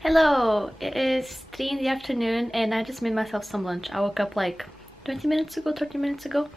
Hello! It is 3 in the afternoon and I just made myself some lunch. I woke up like 20 minutes ago, 30 minutes ago.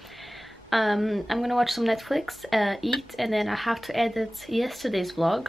Um, I'm gonna watch some Netflix, uh, eat, and then I have to edit yesterday's vlog.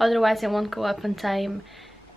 Otherwise it won't go up on time.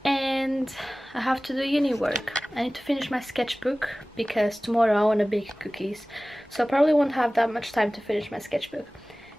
And I have to do uni work. I need to finish my sketchbook because tomorrow I want to bake cookies. So I probably won't have that much time to finish my sketchbook.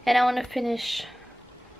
And I want to finish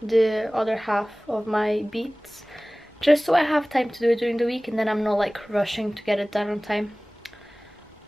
the other half of my beats just so I have time to do it during the week and then I'm not like rushing to get it done on time.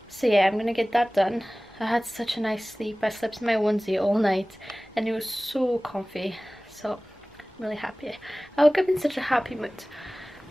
So yeah, I'm gonna get that done. I had such a nice sleep. I slept in my onesie all night and it was so comfy. So I'm really happy. I woke up in such a happy mood.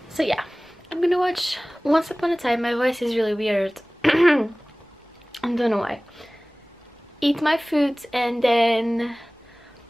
So yeah, I'm gonna watch Once Upon a Time. My voice is really weird. I don't know why. Eat my food and then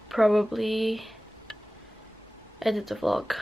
probably edit the vlog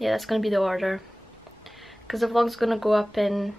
yeah that's gonna be the order. Because the vlog's gonna go up in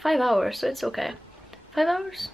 five hours so it's okay. Five hours?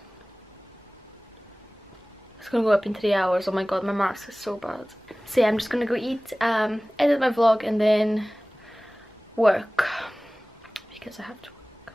It's gonna go up in three hours. Oh my god my mask is so bad. So yeah i'm just gonna go eat um edit my vlog and then work. Because i have to work.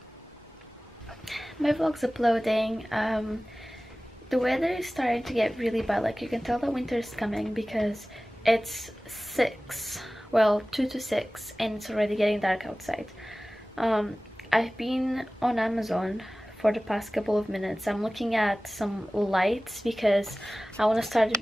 My vlog's uploading um the weather is starting to get really bad. Like you can tell that winter is coming because it's six. Well 2 to 6 and it's already getting dark outside. Um, I've been on Amazon for the past couple of minutes. I'm looking at some lights because I want to start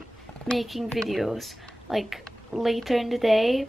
making videos like later in the day.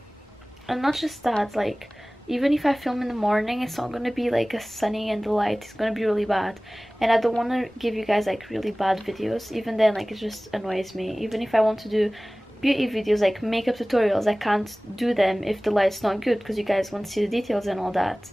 And not just that like even if I film in the morning it's not gonna be like a sunny and the light is gonna be really bad. And I don't want to give you guys like really bad videos even then like it just annoys me. Even if I want to do beauty videos like makeup tutorials i can't do them if the light's not good because you guys want to see the details and all that.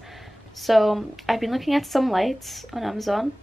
So i've been looking at some lights on amazon.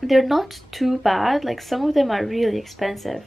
They're not too bad like some of them are really expensive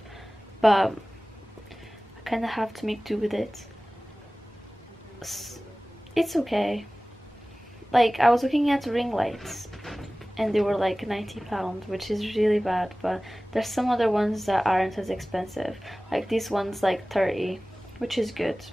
but i kind of have to make do with it. It's okay. Like i was looking at ring lights and they were like 90 pounds which is really bad but there's some other ones that aren't as expensive. Like these ones like 30 which is good.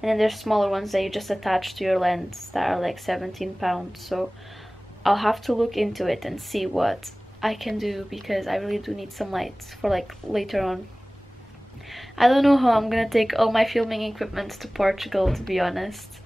And then there's smaller ones that you just attach to your lens that are like 17 pounds. So I'll have to look into it and see what I can do because I really do need some lights for like later on. I don't know how I'm gonna take all my filming equipment to Portugal to be honest.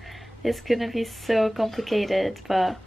It's gonna be so complicated but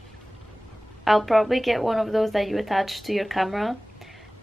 I'll probably get one of those that you attach to your camera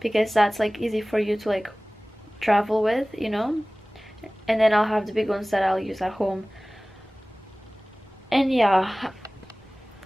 because that's like easy for you to like travel with, you know? And then I'll have the big ones that I'll use at home. And yeah,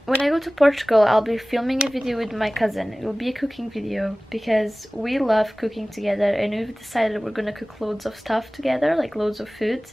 when I go to Portugal, I'll be filming a video with my cousin. It will be a cooking video because we love cooking together and we've decided we're gonna cook loads of stuff together, like loads of food.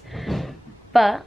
But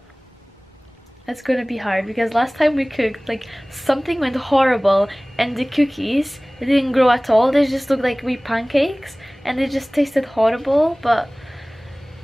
it's gonna be hard because last time we cooked like something went horrible and the cookies they didn't grow at all. They just looked like wee pancakes and they just tasted horrible but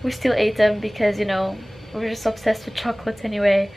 we still ate them because you know we're just obsessed with chocolate anyway.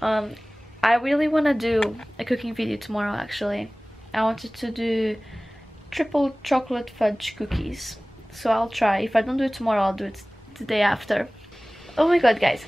Um i really want to do a cooking video tomorrow actually. I wanted to do triple chocolate fudge cookies. So i'll try. If i don't do it tomorrow i'll do it the day after oh my god guys.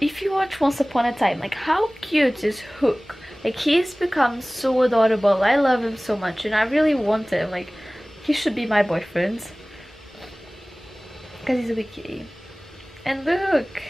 If you watch once upon a time like how cute is hook? Like he's become so adorable. I love him so much and i really want him. Like he should be my boyfriend. Because he's a wiki and look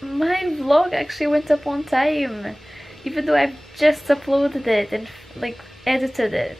my vlog actually went up on time even though i've just uploaded it and like edited it.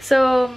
So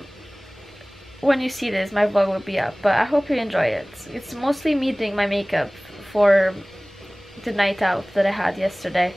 when you see this my vlog will be up but i hope you enjoy it. It's mostly me doing my makeup for the night out that i had yesterday.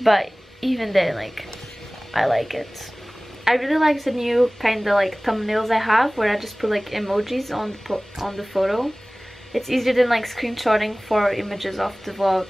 But even then like i like it. I really like the new kind of like thumbnails i have where i just put like emojis on the on the photo. It's easier than like screenshotting for images of the vlog.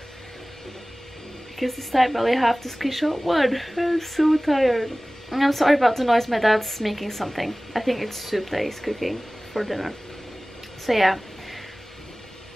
Because this time i only have to screenshot one. I'm so tired I'm sorry about the noise, my dad's making something. I think it's soup that he's cooking for dinner. So yeah,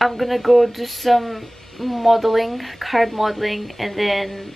I'm gonna go do some modeling, card modeling, and then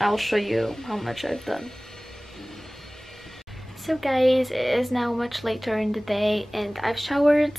I'll show you how much I've done. So guys, it is now much later in the day and I've showered.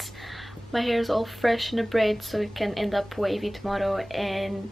My hair is all fresh in a braid so it can end up wavy tomorrow and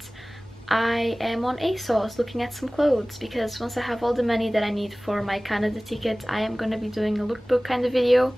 I am on ASOS looking at some clothes because once I have all the money that I need for my Canada ticket I am going to be doing a lookbook kind of video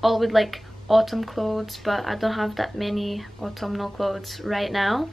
all with like autumn clothes but I don't have that many autumnal clothes right now.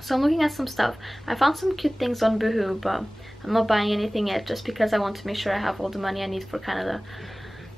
So I'm looking at some stuff. I found some cute things on Boohoo but I'm not buying anything yet just because I want to make sure I have all the money I need for Canada.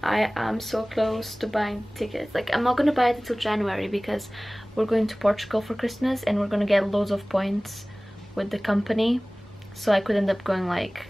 I am so close to buying tickets. Like I'm not gonna buy it until January because we're going to Portugal for Christmas and we're gonna get loads of points with the company. So I could end up going like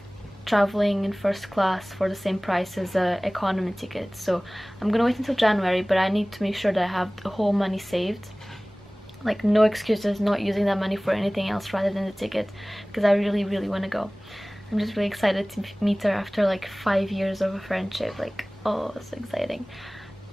traveling in first class for the same price as a economy ticket. So I'm gonna wait until January but I need to make sure that I have the whole money saved. Like no excuses not using that money for anything else rather than the ticket because I really really want to go. I'm just really excited to meet her after like five years of a friendship. Like oh so exciting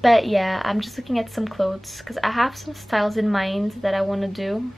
but yeah I'm just looking at some clothes because I have some styles in mind that I want to do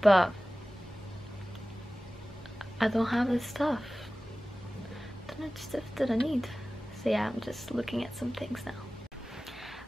but I don't have the stuff. The stuff that I need. So yeah I'm just looking at some things now.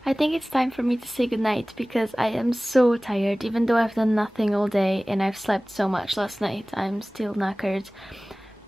I think it's time for me to say goodnight because I am so tired. Even though I've done nothing all day and I've slept so much last night I'm still knackered.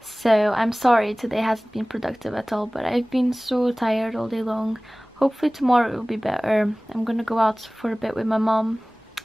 So I'm sorry today hasn't been productive at all but I've been so tired all day long hopefully tomorrow it will be better. I'm gonna go out for a bit with my mom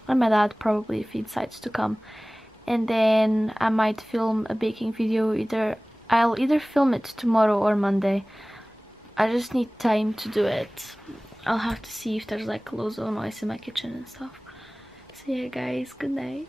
and my dad probably if he decides to come. And then I might film a baking video. Either I'll either film it tomorrow or Monday. I just need time to do it. I'll have to see if there's like loads of noise in my kitchen and stuff. So yeah guys, good night.